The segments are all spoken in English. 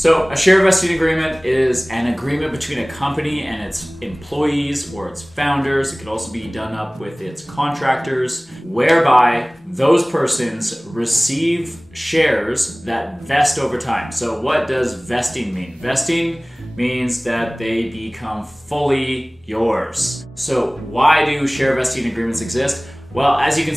So, a share vesting agreement is an agreement between a company and its employees or its founders. It could also be done up with its contractors, whereby those persons receive shares that vest over time. So, what does vesting mean? Vesting means that they become fully yours. So, why do share vesting agreements exist? Well, as you can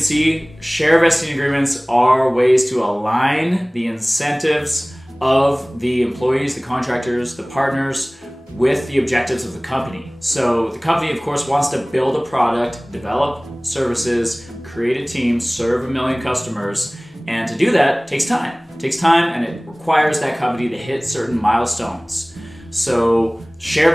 see, share vesting agreements are ways to align the incentives of the employees, the contractors, the partners with the objectives of the company. So the company, of course, wants to build a product, develop services, create a team, serve a million customers, and to do that takes time. It takes time and it requires that company to hit certain milestones. So share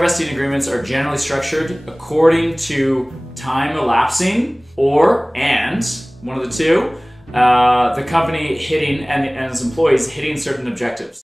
vesting agreements are generally structured according to time elapsing or and one of the two uh, the company hitting and, and its employees hitting certain objectives.